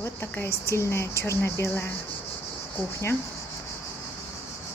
Вот такая стильная черно-белая кухня.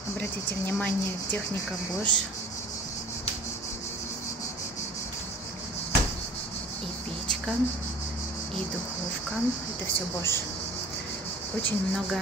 Обратите внимание, техника Bosch. И печка, и духовка. Это все Bosch. Очень много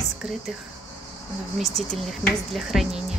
скрытых вместительных мест для хранения.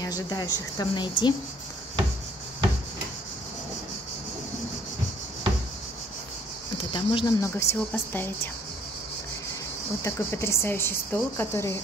Не ожидаешь их там найти. Туда можно много всего поставить. Вот такой потрясающий стол, который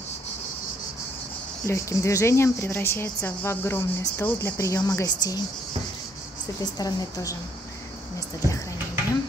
легким движением превращается в огромный стол для приема гостей. С этой стороны тоже место для хранения.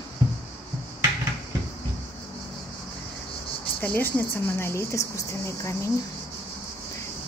Столешница, монолит, искусственный камень.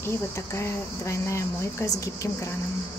И вот такая двойная мойка с гибким краном.